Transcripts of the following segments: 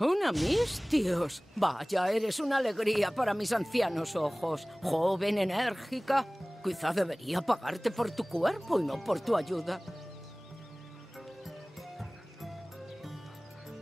Una Mistios. Vaya, eres una alegría para mis ancianos ojos. Joven, enérgica. Quizá debería pagarte por tu cuerpo y no por tu ayuda.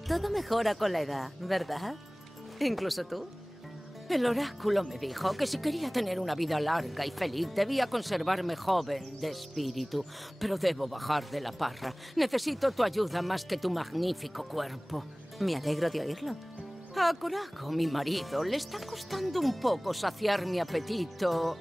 Todo mejora con la edad, ¿verdad? Incluso tú. El oráculo me dijo que si quería tener una vida larga y feliz debía conservarme joven de espíritu. Pero debo bajar de la parra. Necesito tu ayuda más que tu magnífico cuerpo. Me alegro de oírlo. A Coraco, mi marido, le está costando un poco saciar mi apetito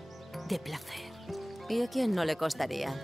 de placer. ¿Y a quién no le costaría?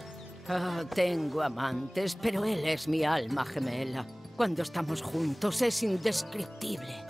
Ah, tengo amantes, pero él es mi alma gemela. Cuando estamos juntos es indescriptible.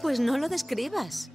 Pues no lo describas.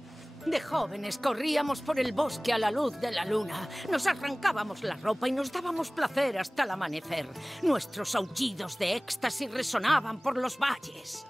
De jóvenes corríamos por el bosque a la luz de la luna. Nos arrancábamos la ropa y nos dábamos placer hasta el amanecer. Nuestros aullidos de éxtasis resonaban por los valles.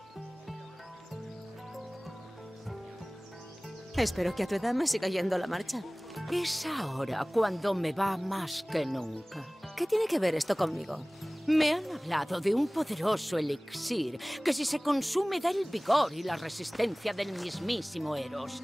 Espero que a tu edad me siga yendo la marcha. Es ahora cuando me va más que nunca. ¿Qué tiene que ver esto conmigo? Me han hablado de un poderoso elixir que si se consume da el vigor y la resistencia del mismísimo Eros.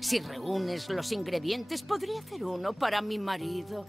Si reúnes los ingredientes, podría hacer uno para mi marido.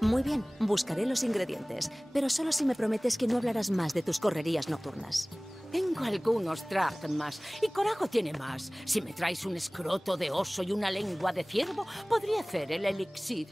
Muy bien, buscaré los ingredientes, pero solo si me prometes que no hablarás más de tus correrías nocturnas. Tengo algunos dracmas y Corago tiene más. Si me traes un escroto de oso y una lengua de ciervo, podría hacer el elixir.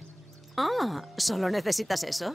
Ah, ¿solo necesitas eso?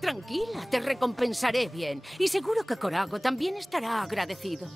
Tranquila, te recompensaré bien. Y seguro que Corago también estará agradecido.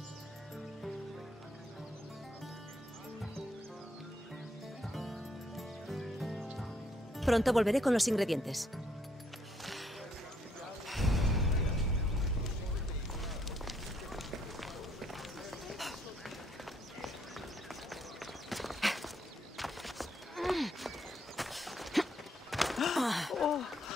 Pronto volveré con los ingredientes.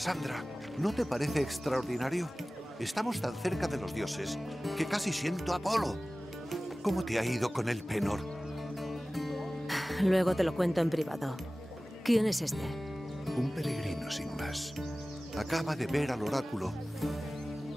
Cassandra, ¿no te parece extraordinario? Estamos tan cerca de los dioses que casi siento a Apolo. ¿Cómo te ha ido con el penor? Luego te lo cuento en privado. ¿Quién es este? Un peregrino sin más. Acaba de ver al oráculo.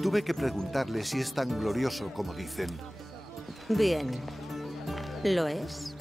Tuve que preguntarle si es tan glorioso como dicen. Bien. ¿Lo es?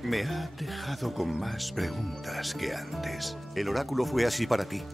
Me ha dejado con más preguntas que antes. El oráculo fue así para ti.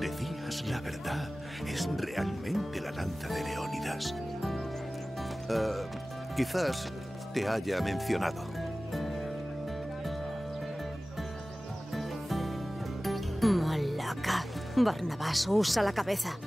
Decías la verdad. Es realmente la lanza de Leónidas. Eh, quizás te haya mencionado. Barnabás, usa la cabeza.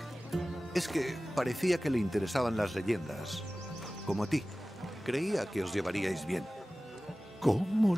Es que parecía que le interesaban las leyendas. Como a ti. Creía que os llevaríais bien. ¿Cómo?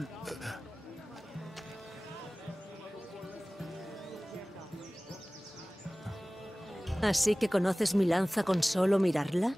¿Así que conoces mi lanza con solo mirarla?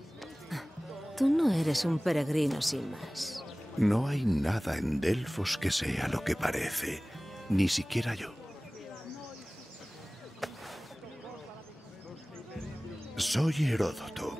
Tú no eres un peregrino sin más. No hay nada en Delfos que sea lo que parece. Ni siquiera yo. Soy Heródoto.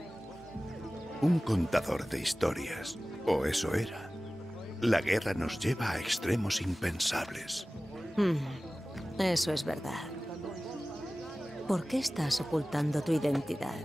Un contador de historias. O eso era. La guerra nos lleva a extremos impensables. Mm, eso es verdad. ¿Por qué estás ocultando tu identidad?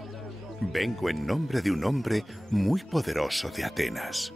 Vengo en nombre de un hombre muy poderoso de Atenas.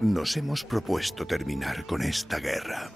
Nos hemos propuesto terminar con esta guerra.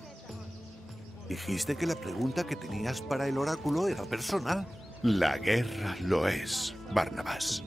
Dijiste que la pregunta que tenías para el oráculo era personal. La guerra lo es, Barnabás.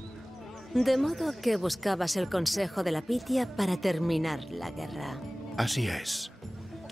De modo que buscabas el consejo de la Pitia para terminar la guerra. Así es.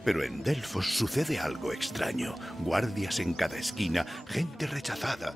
Pero en Delfos sucede algo extraño. Guardias en cada esquina, gente rechazada.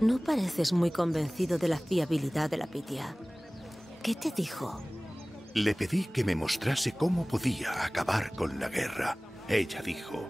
No pareces muy convencido de la fiabilidad de la Pitia. ¿Qué te dijo? Le pedí que me mostrase cómo podía acabar con la guerra. Ella dijo,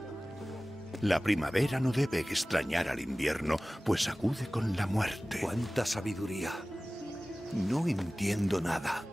La primavera no debe extrañar al invierno, pues acude con la muerte. ¡Cuánta sabiduría! No entiendo nada.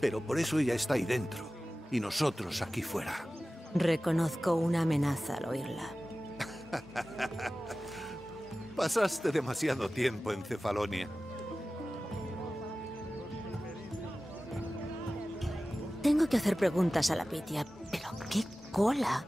Pero por eso ella está ahí dentro y nosotros aquí fuera. Reconozco una amenaza al oírla. Pasaste demasiado tiempo en Cefalonia. Tengo que hacer preguntas a la Pitia, pero qué cola.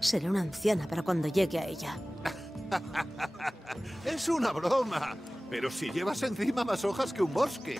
Seré una anciana para cuando llegue a ella. es una broma. Pero si llevas encima más hojas que un bosque.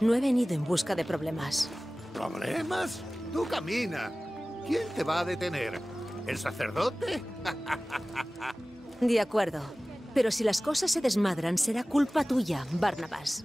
No he venido en busca de problemas. ¿Problemas? Tú camina. ¿Quién te va a detener? ¿El sacerdote? de acuerdo. Pero si las cosas se desmadran, será culpa tuya, Barnabas.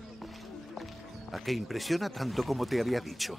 ¿A qué impresiona tanto como te había dicho?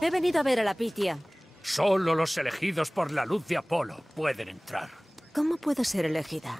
He venido a ver a la Pitia. Solo los elegidos por la luz de Apolo pueden entrar. ¿Cómo puedo ser elegida?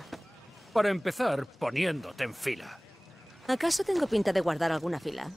Para empezar, poniéndote en fila. ¿Acaso tengo pinta de guardar alguna fila?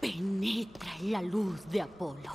Penetra en la luz de Apolo,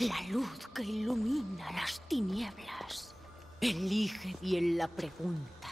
la luz que ilumina las tinieblas. Elige bien la pregunta,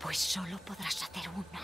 pues solo podrás hacer una.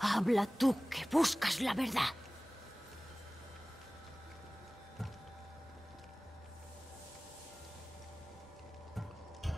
Habla tú que buscas la verdad.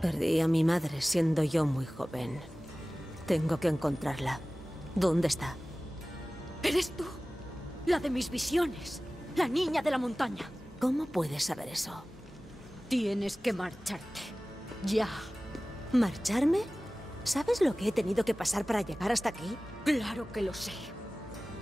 Perdí a mi madre siendo yo muy joven. Tengo que encontrarla. ¿Dónde está? ¿Eres tú? La de mis visiones. La niña de la montaña. ¿Cómo puedes saber eso? Tienes que marcharte. Ya. ¿Marcharme? ¿Sabes lo que he tenido que pasar para llegar hasta aquí? Claro que lo sé.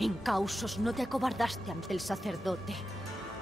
En Causos no te acobardaste ante el sacerdote.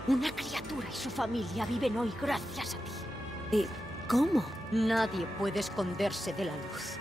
Una criatura y su familia viven hoy gracias a ti. ¿Y cómo? Nadie puede esconderse de la luz.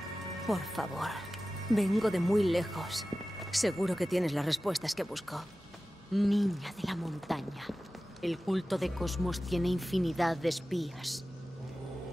Por favor, vengo de muy lejos. Seguro que tienes las respuestas que busco. Niña de la montaña, el culto de Cosmos tiene infinidad de espías.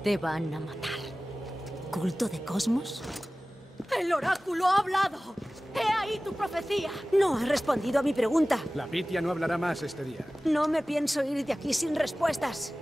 Te van a matar. ¿Culto de Cosmos? ¡El oráculo ha hablado! ¡He ahí tu profecía! No ha respondido a mi pregunta. La Pitia no hablará más este día. No me pienso ir de aquí sin respuestas.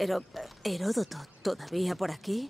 Pero... Heródoto, ¿todavía por aquí?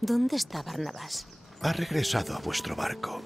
¿Dónde está Barnabas? Ha regresado a vuestro barco.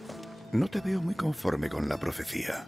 No te veo muy conforme con la profecía.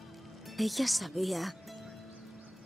Ella sabía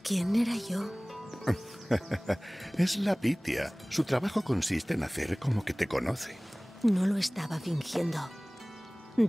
quién era yo. es la Pitia. Su trabajo consiste en hacer como que te conoce. No lo estaba fingiendo.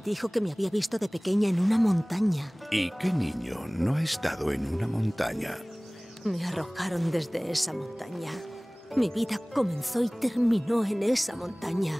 Dijo que me había visto de pequeña en una montaña. ¿Y qué niño no ha estado en una montaña? Me arrojaron desde esa montaña. Mi vida comenzó y terminó en esa montaña.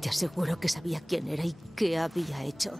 Te aseguro que sabía quién era y qué había hecho.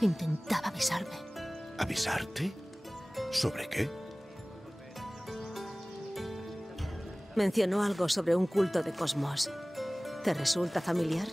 Intentaba avisarme. ¿Avisarte? ¿Sobre qué? Mencionó algo sobre un culto de cosmos. ¿Te resulta familiar?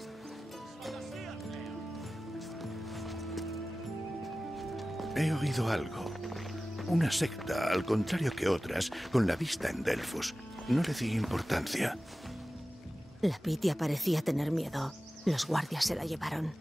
He oído algo. Una secta, al contrario que otras, con la vista en Delfos. No le di importancia. La Pitia parecía tener miedo. Los guardias se la llevaron.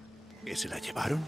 ¿Qué se la llevaron?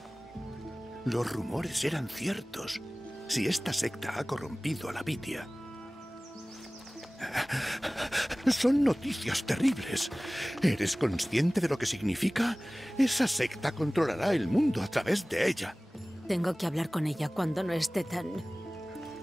Los rumores eran ciertos. Si esta secta ha corrompido a la Pitia. Son noticias terribles. ¿Eres consciente de lo que significa? Esa secta controlará el mundo a través de ella. Tengo que hablar con ella cuando no esté tan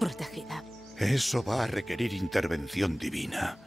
protegida. Eso va a requerir intervención divina.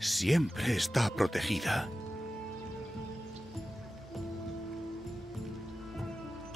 Siempre está protegida.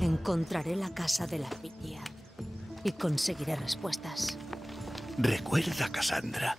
Encontraré la casa de la Pitia y conseguiré respuestas. Recuerda, Cassandra,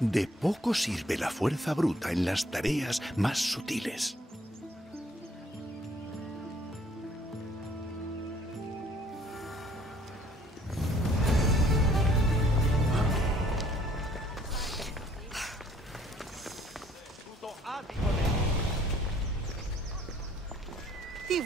De poco sirve la fuerza bruta en las tareas más sutiles.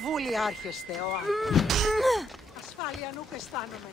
Βούλη άρχεστε, ο Ασφάλεια νου αισθάνομαι.